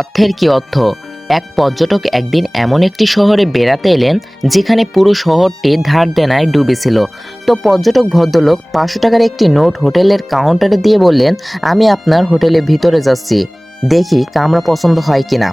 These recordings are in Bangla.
অর্থের কি অর্থ? এক পর্যটক একদিন এমন একটি শহরে বেড়াতে এলেন, যেখানে পুরো শহরটি ধার দেনায় ডুবেছিল তো পর্যটক ভদ্রলোক পাঁচশো টাকার একটি নোট হোটেলের কাউন্টারে দিয়ে বললেন, আমি আপনার হোটেলের ভিতরে যাচ্ছি। দেখি কামরা পছন্দ হয় কিনা।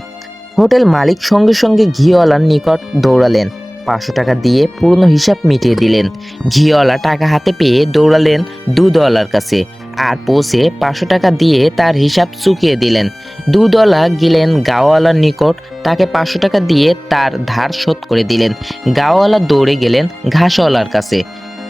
হোটেল মালিক সঙ্গে সঙ্গে ঘিওয়ালার নিকট দৌড়ালেন। পাঁচশো টাকা দিয়ে পুরনো হিসাব মিটিয়ে দিলেন। ঘিওয়ালা টাকা হাতে পেয়ে দৌড়ালেন দু দুধওয়ালার কাছে। আর পৌঁছে পাঁচশো টাকা দিয়ে তার হিসাব চুকিয়ে দিলেন। দুদলা গেলেন গাওয়ালার নিকট, তাকে পাঁচশো টাকা দিয়ে তার ধার শোধ করে দিলেন। গাওয়ালা দৌড়ে গেলেন ঘাসওয়ালার কাছে।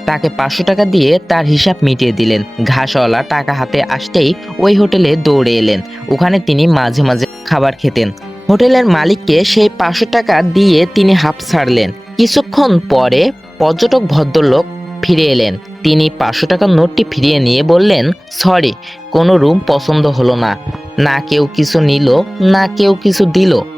তাকে পাঁচশো টাকা দিয়ে তার হিসাব মিটিয়ে দিলেন। ঘাসওয়ালা টাকা হাতে আসতেই ওই হোটেলে দৌড়ে এলেন। ওখানে তিনি মাঝে মাঝে খাবার খেতেন। হোটেলের মালিককে সেই পাঁচশো টাকা দিয়ে তিনি হাফ ছাড়লেন। কিছুক্ষণ পরে পর্যটক ভদ্রলোক ফিরে এলেন। তিনি পাঁচশো টাকার নোটটি ফিরিয়ে নিয়ে বললেন, সরি, কোনো রুম পছন্দ হলো না। না কেউ কিছু নিল, না কেউ কিছু দিল,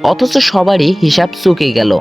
অথচ সবারই হিসাব চুকে গেল।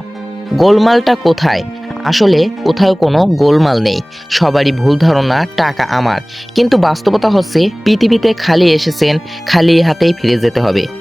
গোলমালটা কোথায়? আসলে কোথাও কোনো গোলমাল নেই। সবারই ভুল ধারণা, টাকা আমার। কিন্তু বাস্তবতা হচ্ছে, পৃথিবীতে খালি এসেছেন, খালি হাতেই ফিরে যেতে হবে।